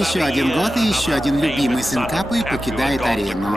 Еще один год и еще один любимый сын Капы покидает арену.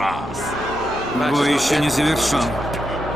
Бой еще не завершен.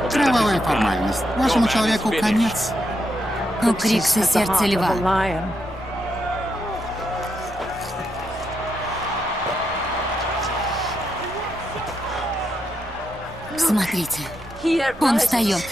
Кровавая формальность. Вашему человеку конец. У Крикса сердце льва. Смотрите, он встает.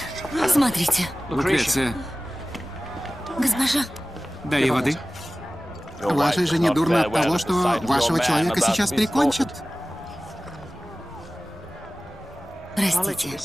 Смотрите. Лукреция, Госпожа, дай ей воды. Вашей жене дурно от того, что вашего человека сейчас прикончат. простите.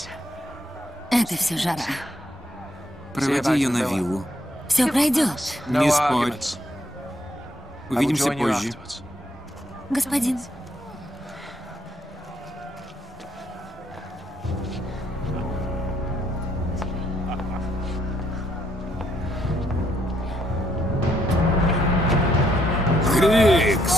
Это все жара. Проводи ее на виллу. Все пройдет, Не спорь. Увидимся позже. господин.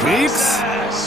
Крикс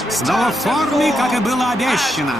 снова в форме, как и было обещано.